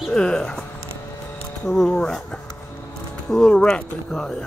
Yeah. A little rat. A little rat, they call you.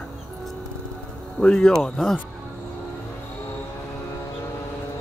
Where you going, huh?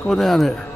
Go down there.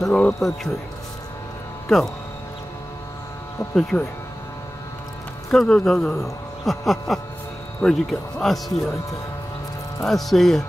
On up that tree. Go. Up the tree. Go, go, go, go, go. Where'd you go? I see you right there. I see you.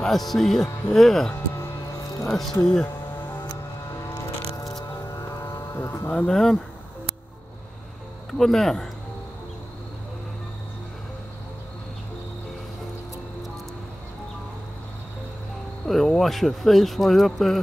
I see you. Yeah. I see you. Go climb down. Come on down. You wash your face while you're up there.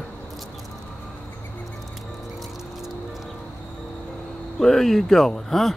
Where are you going, huh?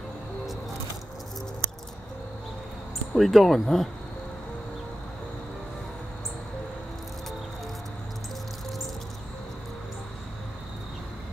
Where you going, huh?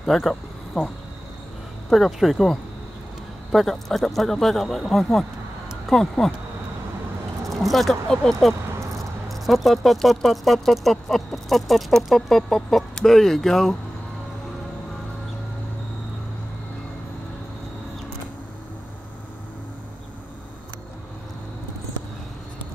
Back up. Come on. Back up straight. Come on. Back up, back up, back up, back up, back up. Come on, come on. Come on, come on. Up, up, up. Up, up, up, up, up, up, up, up, up, up, up, up, up, up, up, up, up. There you go.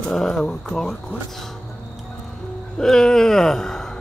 Uh, we'll call it quits. Yeah.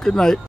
Good night.